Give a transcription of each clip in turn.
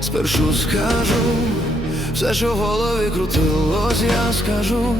Спершу скажу все, що в голові крутилось, я скажу.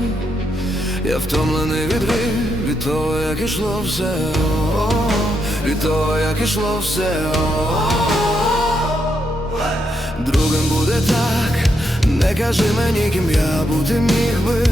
Я втомлений від гри, від того, як ішло все, від того, як ішло все. Другим буде так, не кажи мені, ким я бути міг би.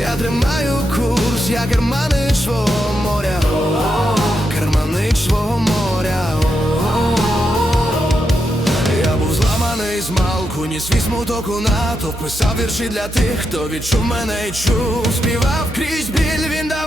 Я тримаю курс, я керманич свого моря, керманич свого моря. Я був зламаний з малку, ніс свій смуток у натовп Писав вірші для тих, хто відчув мене і чув Співав крізь біль, він давав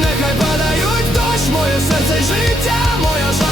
нехай падають дощ Моє серце й життя, моя жага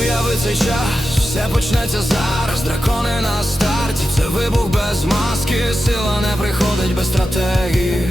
Уяви цей час, все почнеться зараз. Дракони на старті, це вибух без маски. Сила не приходить без стратегії.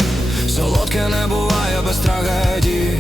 Солодке не буває без трагедії.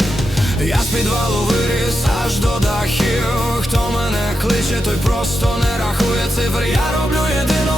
Я з підвалу виріс аж до дахів. Хто мене кличе, той просто не рахує цифр. Я роблю єдинорога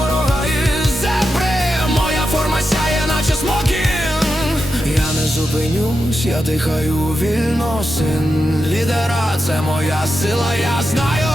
зупинюсь, я дихаю вільно, син лідера, це моя сила, я знаю,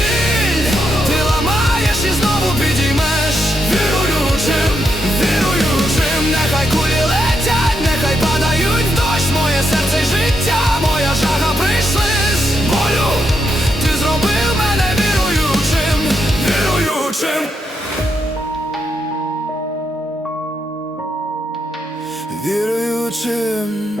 Віруючим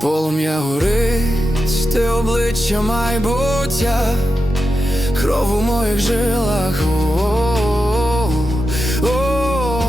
Полум'я горить, ти обличчя майбуття, кров у моїх жилах, о, о,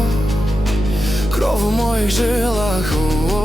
кров у моїх жилах, о,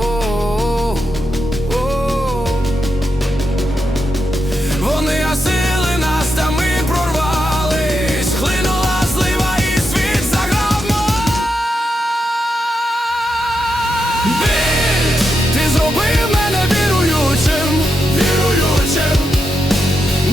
Біль, ти зробив мене віруючим, віруючим.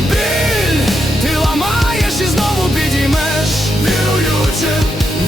Біль, ти ламаєш і знову підіймеш. Віруючим,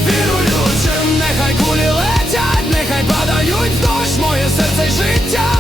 віруючим. Нехай кулі летять, нехай падають в дощ Моє серце й життя,